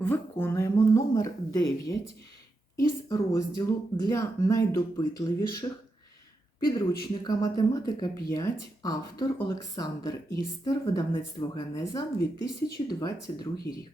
Виконуємо номер 9 із розділу для найдопитливіших підручника Математика 5, автор Олександр Істер, видавництво Генеза 2022 рік.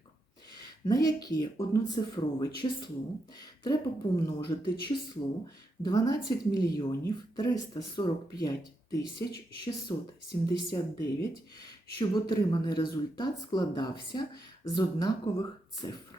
На яке одноцифрове число треба помножити число 12 мільйонів 345 тисяч 679, щоб отриманий результат складався з однакових цифр.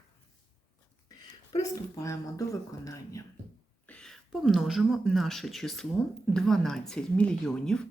Приступаємо до виконання. Помножимо наше число 12 мільйонів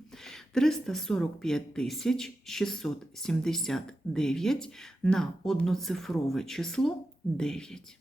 345 тисяч 679 на одноцифрове число 9.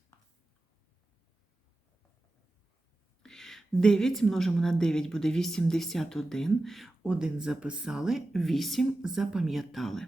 9 множимо на 9 буде 81. 1 записали, 8 запам'ятали.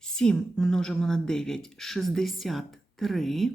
7 множимо на 9 63.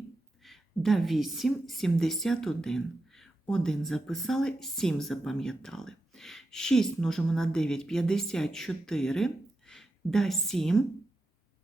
Да 8 71. 1 записали, 7 запам'ятали. 6 множимо на 9 54. Да 7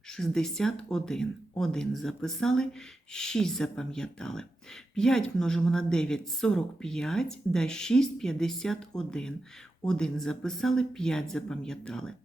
61. 1 записали, 6 запам'ятали. 5 множимо на 9 45, да 6 51. 1 записали, 5 запам'ятали.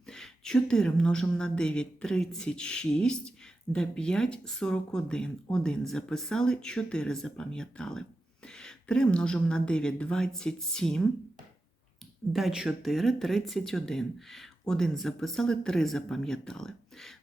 4 множимо на 9 36, да 5 41. 1 записали, 4 запам'ятали. 3 множимо на 9 27, да 4 31. 1 записали, 3 запам'ятали.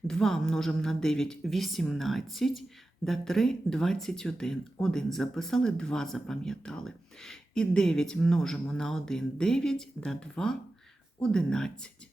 2 множимо на 9 18, да 3 21. 1 записали, 2 запам'ятали. І 9 множимо на 1 9, да 2 11.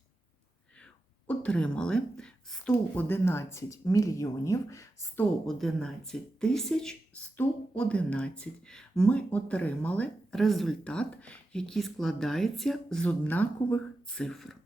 Отримали 111 мільйонів 111 тисяч 111. Ми отримали результат, який складається з однакових цифр.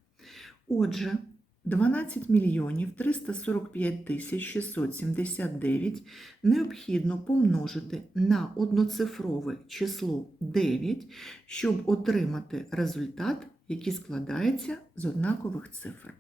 Отже, 12 мільйонів 345 тисяч 679 необхідно помножити на одноцифрове число 9, щоб отримати результат, який складається з однакових цифр.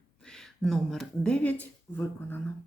Номер 9 виконано.